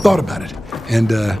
thought about it, and uh,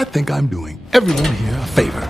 I think I'm doing everyone here a favor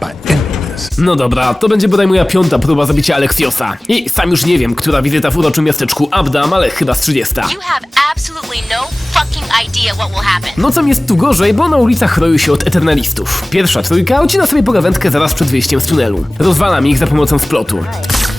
by ending this. No dobra, to będzie bodaj moja piąta próba zabicia Aleksiosa. I sam już nie wiem, która wizyta w uroczym miasteczku Abdam, ale chyba z 30. You have absolutely no fucking idea what will happen. Nocą jest tu gorzej, bo na ulicach roju się od Eternalistów. Pierwsza trójka ucina sobie pogawędkę zaraz przed wyjściem z tunelu. Rozwalam ich za pomocą splotu.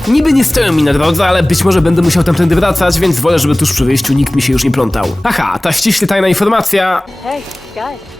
Niby nie stoją mi na drodze, ale być może będę musiał tamtędy wracać, więc wolę, żeby tuż przy wyjściu nikt mi się już nie plątał. Aha, ta ściśle tajna informacja... Hey, guys.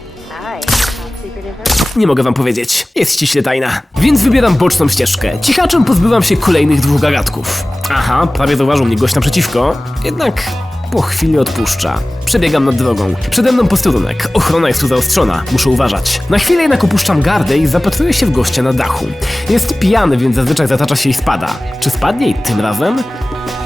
Nie mogę wam powiedzieć. Jest ściśle tajna. Więc wybieram boczną ścieżkę. Cichaczem pozbywam się kolejnych dwóch gagatków. Aha, prawie zauważył mnie gość naprzeciwko. Jednak po chwili odpuszcza. Przebiegam nad drogą. Przede mną posterunek. Ochrona jest tu zaostrzona. Muszę uważać. Na chwilę jednak opuszczam gardę i zapatruję się w gościa na dachu. Jest pijany, więc zazwyczaj zatacza się i spada. Czy spadnie i tym razem?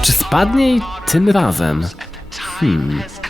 Czy spadnie i tym razem? O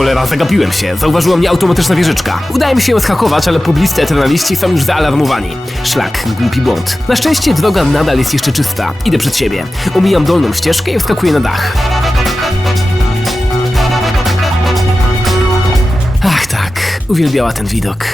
cholera, zagapiłem się. Zauważyła mnie automatyczna wieżyczka. Udaje mi się ją schakować, ale pobliscy eternaliści są już zaalarmowani. Szlak, głupi błąd. Na szczęście droga nadal jest jeszcze czysta. Idę przed siebie. Omijam dolną ścieżkę i wskakuję na dach. Ach tak, uwielbiała ten widok.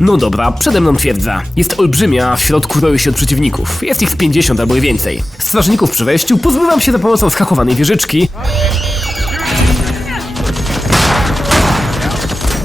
No dobra, przede mną twierdza. Jest olbrzymia, a w środku roi się od przeciwników. Jest ich z 50 albo i więcej. Strażników przy wejściu pozbywam się za pomocą schakowanej wieżyczki,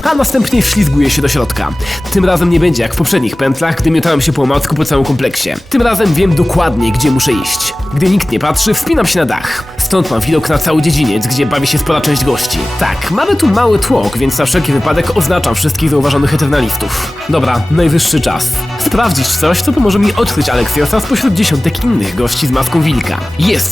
a następnie wślizguje się do środka. Tym razem nie będzie jak w poprzednich pętlach, gdy miotałem się po omacku po całym kompleksie. Tym razem wiem dokładnie, gdzie muszę iść. Gdy nikt nie patrzy, wspinam się na dach. Stąd mam widok na cały dziedziniec, gdzie bawi się spora część gości. Tak, mamy tu mały tłok, więc na wszelki wypadek oznaczam wszystkich zauważonych eternalistów. Dobra, najwyższy czas. Sprawdzić coś, co pomoże mi odkryć Aleksiosa spośród dziesiątek innych gości z maską wilka. Jest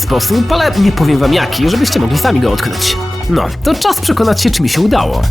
sposób, ale nie powiem wam jaki, żebyście mogli sami go odkryć. No, to czas przekonać się, czy mi się udało.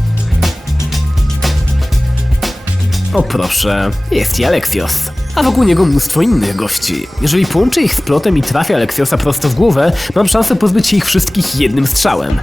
O proszę, jest i Aleksios. A wokół niego mnóstwo innych gości. Jeżeli połączę ich z plotem i trafię Aleksiosa prosto w głowę, mam szansę pozbyć się ich wszystkich jednym strzałem.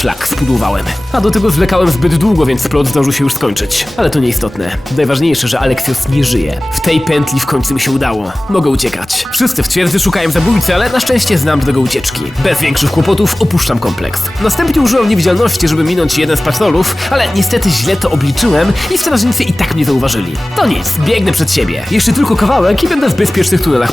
Szlak spudłowałem. A do tego zwlekałem zbyt długo, więc plot zdążył się już skończyć. Ale to nieistotne. Najważniejsze, że Aleksios nie żyje. W tej pętli w końcu mi się udało. Mogę uciekać. Wszyscy w twierdzy szukają zabójcy, ale na szczęście znam drogę ucieczki. Bez większych kłopotów opuszczam kompleks. Następnie użyłem niewidzialności, żeby minąć jeden z patrolów, ale niestety źle to obliczyłem i strażnicy i tak mnie zauważyli. To nic, biegnę przed siebie. Jeszcze tylko kawałek i będę w bezpiecznych tunelach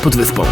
pod wyspą.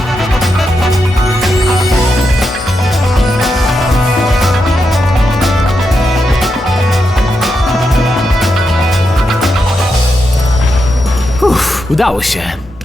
Udało się.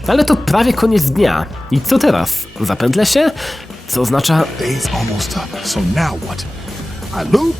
Ale to prawie koniec dnia. I co teraz? Zapętlę się? Co oznacza... Day's almost up, so now what? I loop,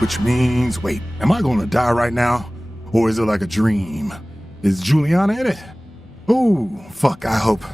which means, wait, am I gonna die right now? Or is it like a dream? Is Juliana in it? Ooh, fuck, I hope.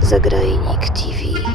Zagrajnik TV.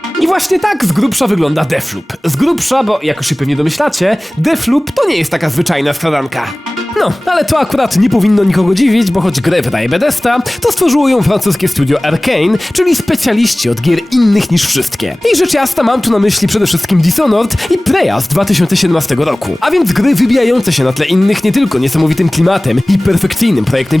Właśnie tak z grubsza wygląda Defloop. Z grubsza, bo jak już się pewnie domyślacie, Defloop to nie jest taka zwyczajna skradanka. No, ale to akurat nie powinno nikogo dziwić, bo choć grę wydaje Bethesda, to stworzyło ją francuskie studio Arkane, czyli specjaliści od gier innych niż wszystkie. I rzecz jasna mam tu na myśli przede wszystkim Dishonored i Preya z 2017 roku. A więc gry wybijające się na tle innych nie tylko niesamowitym klimatem i perfekcyjnym projektem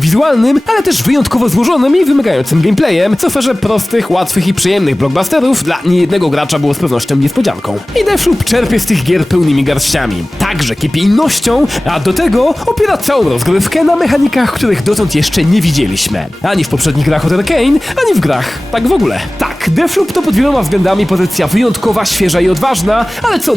wizualnym, ale też wyjątkowo złożonym i wymagającym gameplayem, co w aferze prostych, łatwych i przyjemnych blockbusterów dla niejednego gracza było z pewnością niespodzianką. I Defloop czerpie z tych gier pełnymi garściami. Także kiepie innością, a do tego opiera całą rozgrywkę na mechanikach, których dotąd jeszcze nie widzieliśmy. Ani w poprzednich grach od Arkane, ani w grach tak w ogóle. Tak, Defloop to pod wieloma względami pozycja wyjątkowa, świeża i odważna, ale co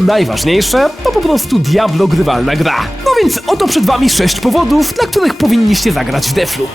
najważniejsze, to po prostu Diablo grywalna gra. No więc oto przed wami sześć powodów, dla których powinniście zagrać w Defloop.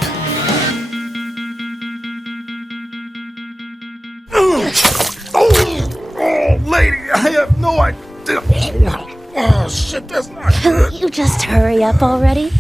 Oh, lady, I have no idea. Oh, shit, that's not good. You just hurry up already.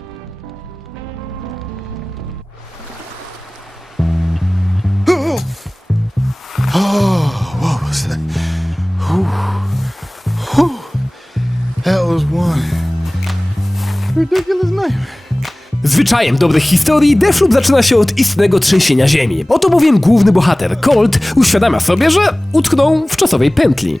zwyczajem dobrych historii, Deathloop zaczyna się od istnego trzęsienia ziemi. Oto bowiem główny bohater, Colt, uświadamia sobie, że utknął w czasowej pętli.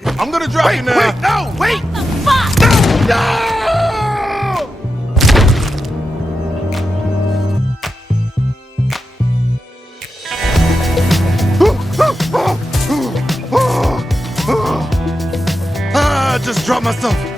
Just drop myself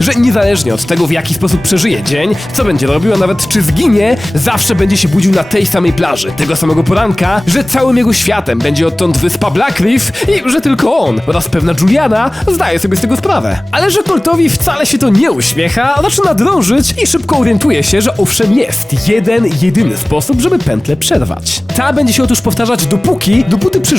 że niezależnie od tego, w jaki sposób przeżyje dzień, co będzie robił, a nawet czy zginie, zawsze będzie się budził na tej samej plaży, tego samego poranka, że całym jego światem będzie odtąd wyspa Black Reef i że tylko on oraz pewna Juliana zdaje sobie z tego sprawę. Ale że Coltowi wcale się to nie uśmiecha, zaczyna drążyć i szybko orientuje się, że owszem jest jeden, jedyny sposób, żeby pętlę przerwać. Ta będzie się otóż powtarzać dopóki, dopóty przy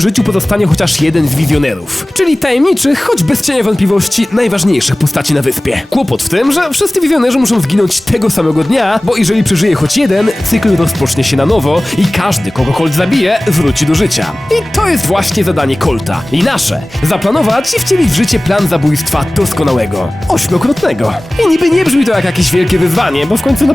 życiu pozostanie chociaż jeden z wizjonerów, czyli tajemniczych, choć bez cienia wątpliwości, najważniejszych postaci na wyspie. Kłopot w tym, że wszyscy wizjonerzy muszą zginąć tego samego dnia, bo jeżeli przeżyje choć jeden, cykl rozpocznie się na nowo i każdy, kogo Colt zabije, wróci do życia. I to jest właśnie zadanie Colta. I nasze. Zaplanować i wcielić w życie plan zabójstwa doskonałego. Ośmiokrotnego. I niby nie brzmi to jak jakieś wielkie wyzwanie, bo w końcu na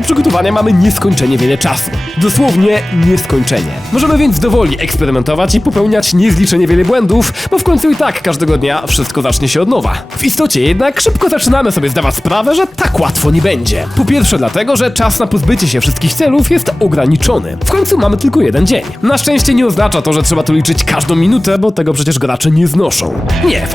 przygotowania mamy nieskończenie wiele czasu. Dosłownie nieskończenie. Możemy więc dowoli eksperymentować i popełniać niezliczenie wiele błędów, bo w końcu i tak każdego dnia wszystko zacznie się od nowa. W istocie jednak szybko zaczynamy sobie zdawać sprawę, że tak łatwo nie będzie. Po pierwsze dlatego, że czas na pozbycie się wszystkich celów jest ograniczony. W końcu mamy tylko jeden dzień. Na szczęście nie oznacza to, że trzeba tu liczyć każdą minutę, bo tego przecież gracze nie znoszą. Nie, w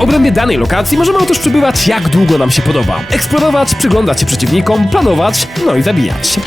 obrębie danej lokacji możemy otóż przebywać jak długo nam się podoba. Eksplorować, przyglądać się przeciwnikom, planować, no i zabijać.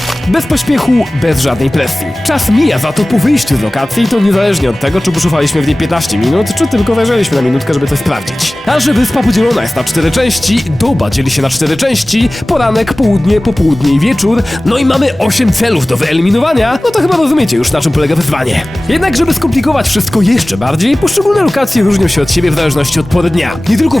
Bez pośpiechu, bez żadnej presji. Czas mija za to po wyjściu z lokacji, to niezależnie od tego, czy poszufaliśmy w niej 15 minut, czy tylko zajrzeliśmy na minutkę, żeby coś sprawdzić. A że wyspa podzielona jest na cztery części, doba dzieli się na cztery części, poranek, południe, popołudnie i wieczór, no i mamy 8 celów do wyeliminowania, no to chyba rozumiecie już na czym polega wyzwanie. Jednak, żeby skomplikować wszystko jeszcze bardziej, poszczególne lokacje różnią się od siebie w zależności od pory dnia. Nie tylko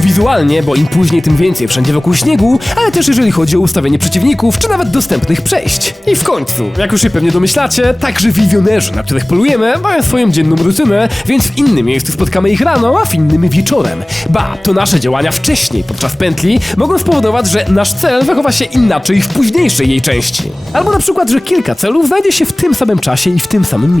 wizualnie, bo im później, tym więcej wszędzie wokół śniegu, ale też jeżeli chodzi o ustawienie przeciwników, czy nawet dostępnych przejść. I w końcu, jak już się pewnie domyślacie, także wizjonerzy, na których polujemy, mają swoją dzienną rutynę, więc w innym miejscu spotkamy ich rano, a w innym wieczorem. Ba, to nasze działania wcześniej, podczas pętli, mogą spowodować, że nasz cel zachowa się inaczej w późniejszej jej części. Albo na przykład, że kilka celów znajdzie się w tym samym czasie i w tym samym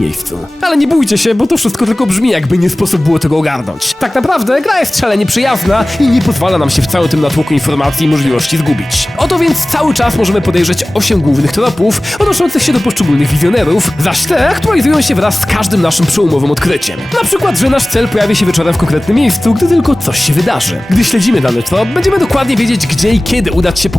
miejscu. Ale nie bójcie się, bo to wszystko tylko brzmi, jakby nie sposób było tego ogarnąć. Tak naprawdę, gra jest szalenie przyjazna i nie pozwala nam się w całym tym natłoku informacji i możliwości zgubić. Oto więc cały czas możemy podejrzeć 8 głównych tropów odnoszących się do poszczególnych wizjonerów, zaś te aktualizują się wraz z każdym naszym przełomowym odkryciem. Na przykład, że nasz cel pojawi się wieczorem w konkretnym miejscu, gdy tylko coś się wydarzy. Gdy śledzimy dany trop, będziemy dokładnie wiedzieć, gdzie i kiedy udać się po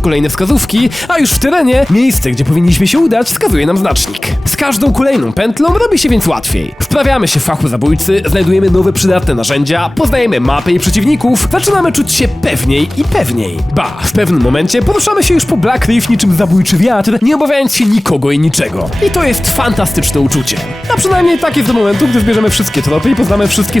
kolejne wskazówki, a już w terenie miejsce, gdzie powinniśmy się udać, wskazuje nam znacznik. Z każdą kolejną pętlą robi się więc łatwiej. Wprawiamy się w fachu zabójcy, znajdujemy nowe przydatne narzędzia, poznajemy mapę i przeciwników, zaczynamy czuć się pewniej i pewniej. Ba, w pewnym momencie poruszamy się już po Black Reef niczym zabójczy wiatr, nie obawiając się nikogo i niczego. I to jest fantastyczne uczucie. A przynajmniej tak jest do momentu, gdy zbierzemy wszystkie tropy i poznamy wszystkie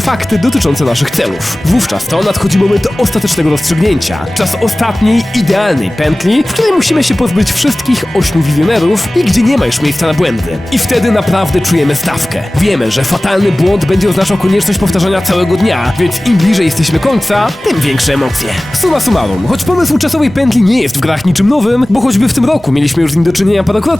fakty dotyczące naszych celów. Wówczas to nadchodzi moment ostatecznego rozstrzygnięcia. Czas ostatniej, idealnej pętli, w której musimy się pozbyć wszystkich ośmiu wizjonerów i gdzie nie ma już miejsca na błędy. I wtedy naprawdę czujemy stawkę. Wiemy, że fatalny błąd będzie oznaczał konieczność powtarzania całego dnia, więc im bliżej jesteśmy końca, tym większe emocje. Suma summarum, choć pomysł czasowej pętli nie jest w grach niczym nowym, bo choćby w tym roku mieliśmy już z nim do czynienia parokrotnie,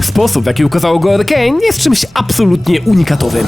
sposób w jaki ukazało go Arkane jest czymś absolutnie unikatowym.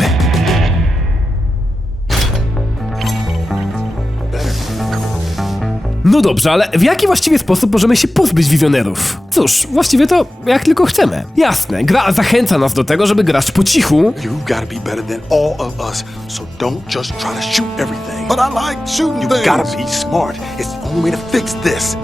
No dobrze, ale w jaki właściwie sposób możemy się pozbyć wizjonerów? Cóż, właściwie to jak tylko chcemy. Jasne, gra zachęca nas do tego, żeby grać po cichu, You've got to be better than all of us, so don't just try to shoot everything. But I like shooting You've got to be smart. It's the only way to fix this.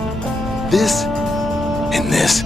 This and this.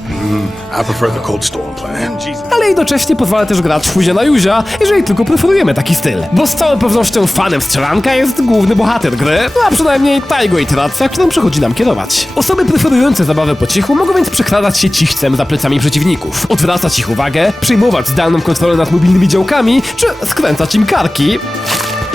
I prefer the Cold Storm plan. Ale jednocześnie pozwala też grać fuzia na Juzia, jeżeli tylko preferujemy taki styl. Bo z całą pewnością fanem strzelanka jest główny bohater gry, no a przynajmniej ta jego iteracja, którą przychodzi nam kierować. Osoby preferujące zabawę po cichu mogą więc przekradać się cichcem za plecami przeciwników, odwracać ich uwagę, przejmować zdalną kontrolę nad mobilnymi działkami, czy skręcać im karki,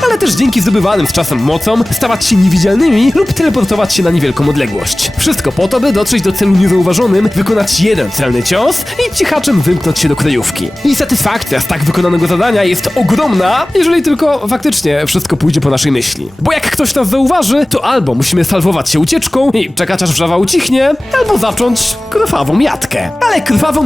ale też dzięki zdobywanym z czasem mocom stawać się niewidzialnymi lub teleportować się na niewielką odległość. Wszystko po to, by dotrzeć do celu niezauważonym, wykonać jeden celny cios i cichaczem wymknąć się do kryjówki. I satysfakcja z tak wykonanego zadania jest ogromna, jeżeli tylko faktycznie wszystko pójdzie po naszej myśli. Bo jak ktoś nas zauważy, to albo musimy salwować się ucieczką i czekać aż wrzawa ucichnie, albo zacząć krwawą jatkę. Ale krwawą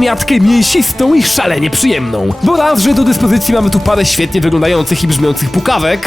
jatkę mięsistą i szalenie przyjemną. Bo raz, że do dyspozycji mamy tu parę świetnie wyglądających i brzmiących pukawek,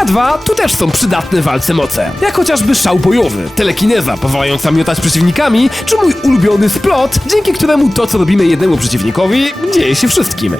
a dwa, tu też są przydatne walce moce. Jak chociażby szał bojowy, telekineza pozwalająca miotać przeciwnikami, czy mój ulubiony splot, dzięki któremu to co robimy jednemu przeciwnikowi, dzieje się wszystkim.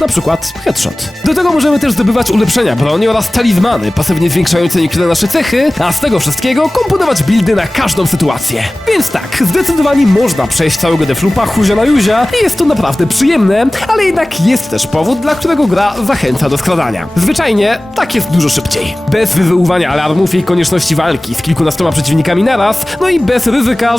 Na przykład headshot. Do tego możemy też zdobywać ulepszenia broni oraz talizmany, pasywnie zwiększające niektóre nasze cechy, a z tego wszystkiego komponować buildy na każdą sytuację. Więc tak, zdecydowanie można przejść całego Deflupa huzia na juzia i jest to naprawdę przyjemne, ale jednak jest też powód, dla którego gra zachęca do skradania. Zwyczajnie tak jest dużo szybciej. Bez wywoływania alarmów i konieczności walki z kilkunastoma przeciwnikami naraz, no i bez ryzyka,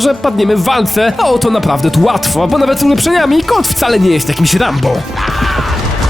że padniemy w walce, a oto naprawdę tu łatwo, bo nawet z ulepszeniami kot wcale nie jest jakimś Rambo.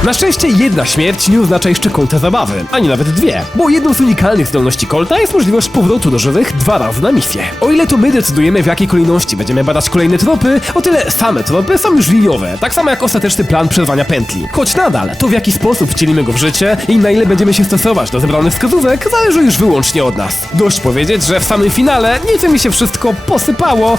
Na szczęście jedna śmierć nie oznacza jeszcze Colta zabawy, ani nawet dwie, bo jedną z unikalnych zdolności Colta jest możliwość powrotu do żywych dwa razy na misję. O ile to my decydujemy w jakiej kolejności będziemy badać kolejne tropy, o tyle same tropy są już liniowe, tak samo jak ostateczny plan przerwania pętli. Choć nadal, to w jaki sposób wcielimy go w życie i na ile będziemy się stosować do zebranych wskazówek, zależy już wyłącznie od nas. Dość powiedzieć, że w samym finale nieco mi się wszystko posypało,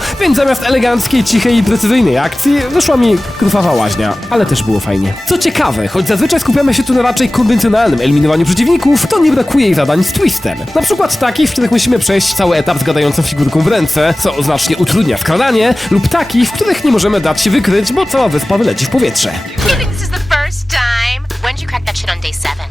więc zamiast eleganckiej, cichej i precyzyjnej akcji wyszła mi krwawa łaźnia, ale też było fajnie. Co ciekawe, choć zazwyczaj skupiamy się tu na raczej konwencjonalnym eliminowaniu przeciwników, to nie brakuje jej zadań z twistem. Na przykład takich, w których musimy przejść cały etap z gadającą figurką w ręce, co znacznie utrudnia skradanie, lub takich, w których nie możemy dać się wykryć, bo cała wyspa wyleci w powietrze.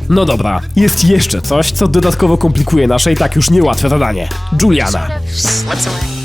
No dobra, jest jeszcze coś, co dodatkowo komplikuje nasze i tak już niełatwe zadanie. Juliana.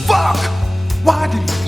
Fuck! Why did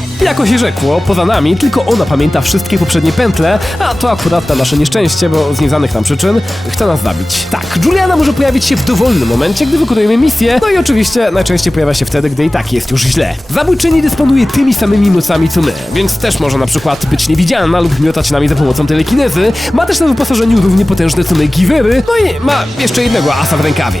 Jako się rzekło, poza nami tylko ona pamięta wszystkie poprzednie pętle, a to akurat na nasze nieszczęście, bo z nieznanych nam przyczyn chce nas zabić. Tak, Juliana może pojawić się w dowolnym momencie, gdy wykonujemy misję, no i oczywiście najczęściej pojawia się wtedy, gdy i tak jest już źle. Zabójczyni dysponuje tymi samymi mocami co my, więc też może na przykład być niewidzialna lub miotać nami za pomocą telekinezy, ma też na wyposażeniu równie potężne co my givery, no i ma jeszcze jednego asa w rękawie.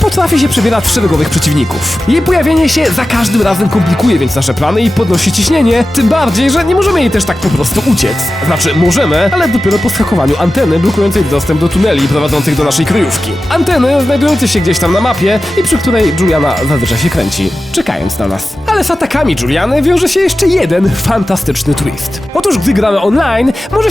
Potrafi się przebierać w szeregowych przeciwników. Jej pojawienie się za każdym razem komplikuje więc nasze plany i podnosi ciśnienie, tym bardziej, że nie możemy jej też tak po prostu uciec. Znaczy, możemy, ale dopiero po schakowaniu anteny blokującej dostęp do tuneli prowadzących do naszej kryjówki. Anteny znajdujące się gdzieś tam na mapie i przy której Juliana zazwyczaj się kręci, czekając na nas. Ale z atakami Juliany wiąże się jeszcze jeden fantastyczny twist. Otóż gdy gramy online, może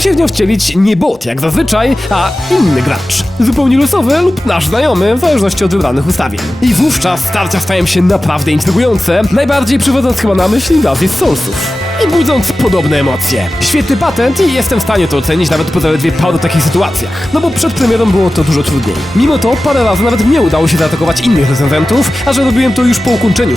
się w nią wcielić nie bot jak zazwyczaj, a inny gracz. Zupełnie losowy lub nasz znajomy, w zależności od wybranych ustawień. I wówczas starcia stają się naprawdę intrygujące, najbardziej przywodząc chyba na myśl inwazję z Soulsów. I budząc podobne emocje. Świetny patent i jestem w stanie to ocenić nawet po zaledwie paru takich sytuacjach. No bo przed premierą było to dużo trudniej. Mimo to parę razy nawet mnie udało się zaatakować innych recenzentów, a że robiłem to już po ukończeniu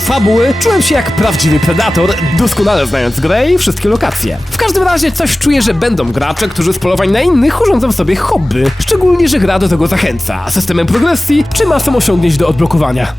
fabuły, czułem się jak prawdziwy predator, doskonale znając grę i wszystkie lokacje. W każdym razie coś czuję, że będą gracze, którzy z polowań na innych urządzą sobie hobby. Szczególnie, że gra do tego zachęca, systemem progresji czy masą osiągnięć do odblokowania.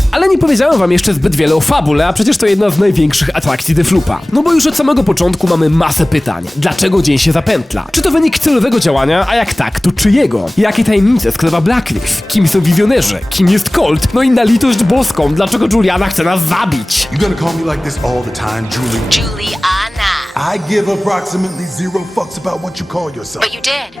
Ale nie powiedziałem wam jeszcze zbyt wiele o fabule, a przecież to jedna z największych atrakcji Deflupa. No bo już od samego początku mamy masę pytań. Dlaczego dzień się zapętla? Czy to wynik celowego działania, a jak tak, to czyjego? Jakie tajemnice skrywa Blackleaf? Kim są wizjonerzy? Kim jest Colt? No i na litość boską, dlaczego Juliana chce nas zabić? You gonna call me like this all the time, Julie? Juliana. I give approximately zero fucks about what you call yourself. But you did.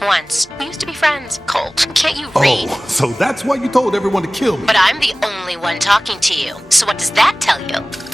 Once. We used to be friends. Colt, can't you read? Oh, so that's why you told everyone to kill me? But I'm the only one talking to you. So what does that tell you?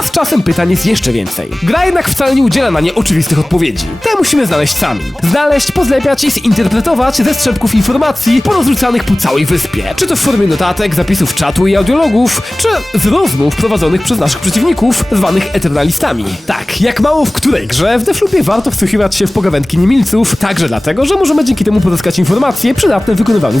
A z czasem pytań jest jeszcze więcej. Gra jednak wcale nie udziela na nie oczywistych odpowiedzi. Te musimy znaleźć sami. Znaleźć, pozlepiać i zinterpretować ze strzępków informacji porozrzucanych po całej wyspie. Czy to w formie notatek, zapisów czatu i audiologów, czy z rozmów prowadzonych przez naszych przeciwników, zwanych eternalistami. Tak, jak mało w której grze, w Deflupie warto wsłuchiwać się w pogawędki niemilców, także dlatego, że możemy dzięki temu pozyskać informacje przydatne w wykonywaniu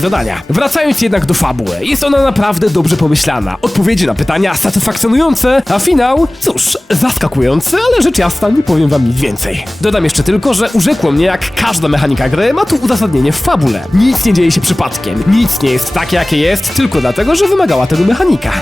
zadania. Wracając jednak do fabuły, jest ona naprawdę dobrze pomyślana. Odpowiedzi na pytania satysfakcjonujące, a finał, cóż, zaskakujący, ale rzecz jasna nie powiem wam nic więcej. Dodam jeszcze tylko, że urzekło mnie, jak każda mechanika gry ma tu uzasadnienie w fabule. Nic nie dzieje się przypadkiem, nic nie jest takie, jakie jest, tylko dlatego, że wymagała tego mechanika.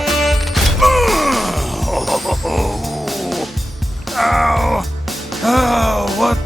Oh, what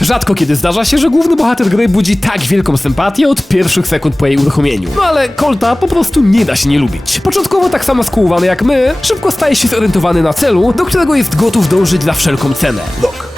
Rzadko kiedy zdarza się, że główny bohater gry budzi tak wielką sympatię od pierwszych sekund po jej uruchomieniu. No ale Colta po prostu nie da się nie lubić. Początkowo tak samo skołowany jak my, szybko staje się zorientowany na celu, do którego jest gotów dążyć za wszelką cenę. Look,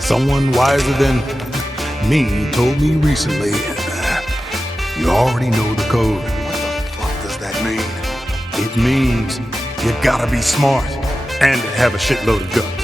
someone wiser than me told me recently you already know the code. What does that mean? It means you gotta be smart and have a shitload of guts.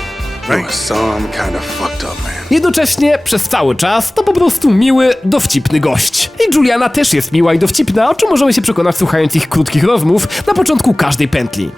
Jednocześnie przez cały czas to po prostu miły, dowcipny gość. I Juliana też jest miła i dowcipna, o czym możemy się przekonać słuchając ich krótkich rozmów na początku każdej pętli.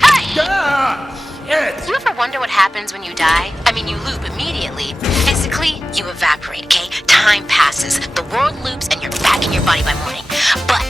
You ever wonder what happens when you die? I mean, you loop immediately. Physically, you evaporate, okay? Time passes, the world loops, and you're back in your body by morning. But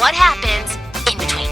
what happens in between?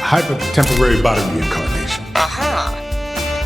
Hyper temporary body reincarnation. Uh huh.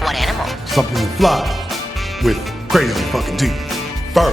What animal? Something that flies with crazy fucking teeth, fur,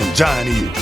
and giant ears.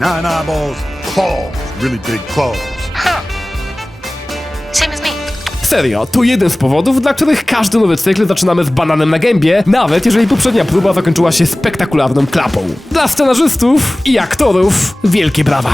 Nine eyeballs, claws, really big claws. Same as me. Serio, to jeden z powodów, dla których każdy nowy cykl zaczynamy z bananem na gębie, nawet jeżeli poprzednia próba zakończyła się spektakularną klapą. Dla scenarzystów i aktorów wielkie brawa.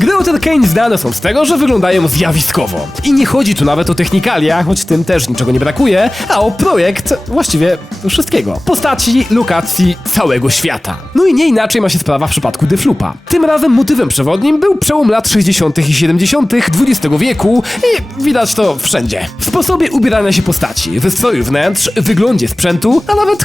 Gry o Kane znane są z tego, że wyglądają zjawiskowo. I nie chodzi tu nawet o technikalia, choć tym też niczego nie brakuje, a o projekt właściwie wszystkiego. Postaci, lokacji, całego świata. No i nie inaczej ma się sprawa w przypadku Deflupa. Tym razem motywem przewodnim był przełom lat 60. i 70. XX wieku i widać to wszędzie. W sposobie ubierania się postaci, wystroju wnętrz, wyglądzie sprzętu, a nawet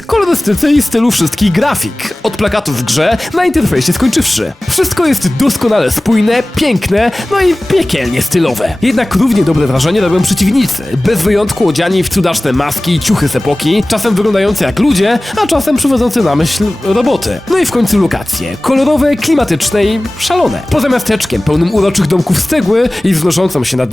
kolorystyce i stylu wszystkich grafik. Od plakatów w grze na interfejsie skończywszy. Wszystko jest doskonale spójne, piękne, no i piekielnie stylowe. Jednak równie dobre wrażenie robią przeciwnicy, bez wyjątku odziani w cudaczne maski i ciuchy z epoki, czasem wyglądające jak ludzie, a czasem przywodzące na myśl roboty. No i w końcu lokacje, kolorowe, klimatyczne i szalone. Poza miasteczkiem pełnym uroczych domków z cegły i wznoszącą się nad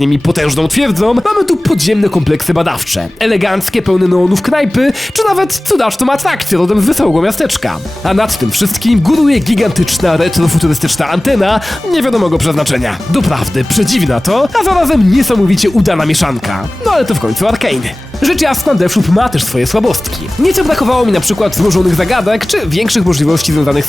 nimi potężną twierdzą, mamy tu podziemne kompleksy badawcze, eleganckie, pełne neonów knajpy, czy nawet cudaczną atrakcję rodem z wesołego miasteczka. A nad tym wszystkim góruje gigantyczna, retrofuturystyczna antena niewiadomego przeznaczenia. Doprawdy przedziwna to, a zarazem niesamowicie udana mieszanka. No ale to w końcu Arkane. Rzecz jasna, Deathloop ma też swoje słabostki. Nieco brakowało mi na przykład złożonych zagadek, czy większych możliwości związanych z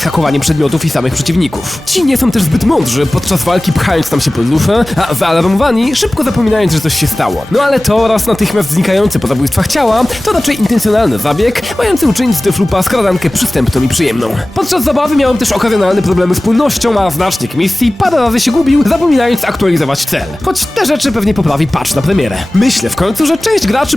hakowaniem przedmiotów i samych przeciwników. Ci nie są też zbyt mądrzy, podczas walki pchając tam się pod lufę, a zaalarmowani szybko zapominając, że coś się stało. No ale to oraz natychmiast znikające po zabójstwach ciała, to raczej intencjonalny zabieg, mający uczynić z Deathloopa skradankę przystępną i przyjemną. Podczas zabawy miałem też okazjonalne problemy z płynnością, a znacznik misji parę razy się gubił, zapominając aktualizować cel. Choć te rzeczy pewnie poprawi patch na premierę. Myślę w końcu, że część graczy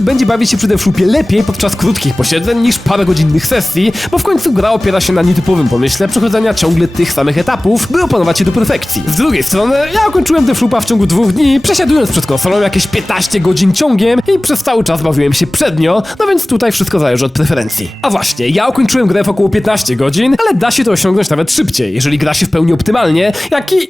będzie bawić się przy Deathloopie lepiej podczas krótkich posiedzeń niż parogodzinnych sesji, bo w końcu gra opiera się na nietypowym pomyśle przechodzenia ciągle tych samych etapów, by opanować je do perfekcji. Z drugiej strony, ja ukończyłem Deathloopa w ciągu dwóch dni, przesiadując przed konsolą jakieś 15 godzin ciągiem i przez cały czas bawiłem się przednio, no więc tutaj wszystko zależy od preferencji. A właśnie, ja ukończyłem grę w około 15 godzin, ale da się to osiągnąć nawet szybciej, jeżeli gra się w pełni optymalnie, jak i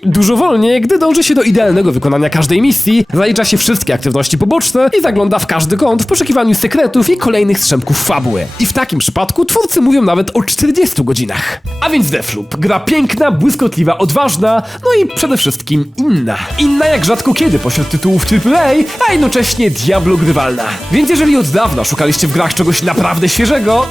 dużo wolniej, gdy dąży się do idealnego wykonania każdej misji, zalicza się wszystkie aktywności poboczne i zagląda w każdy kąt w poszukiwaniu sekretów i kolejnych strzępków fabuły. I w takim przypadku twórcy mówią nawet o 40 godzinach. A więc Deathloop, gra piękna, błyskotliwa, odważna, no i przede wszystkim inna. Inna jak rzadko kiedy pośród tytułów AAA, a jednocześnie diablo grywalna. Więc jeżeli od dawna szukaliście w grach czegoś naprawdę świeżego,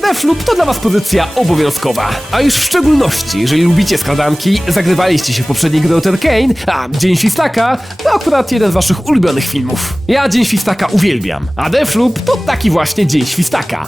Deathloop to dla was pozycja obowiązkowa. A już w szczególności, jeżeli lubicie skradanki, zagrywaliście się w poprzedniej gry od Arkane, a Dzień Świstaka to akurat jeden z waszych ulubionych filmów. Ja Dzień Świstaka uwielbiam, a Deathloop to taki właśnie Dzień Świstaka.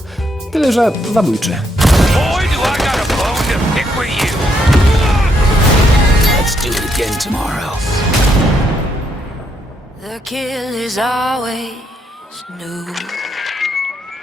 Tyle, że zabójczy. Let's do it again tomorrow. The kill is always new.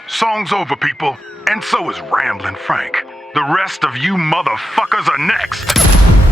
Song's over, people. And so is Ramblin' Frank. The rest of you motherfuckers are next.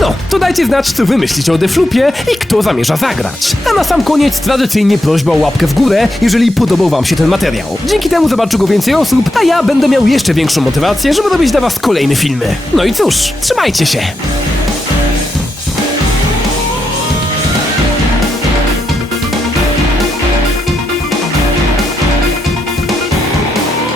No, to dajcie znać, co wy o Deflupie i kto zamierza zagrać. A na sam koniec tradycyjnie prośba o łapkę w górę, jeżeli podobał wam się ten materiał. Dzięki temu zobaczy go więcej osób, a ja będę miał jeszcze większą motywację, żeby robić dla was kolejne filmy. No i cóż, trzymajcie się!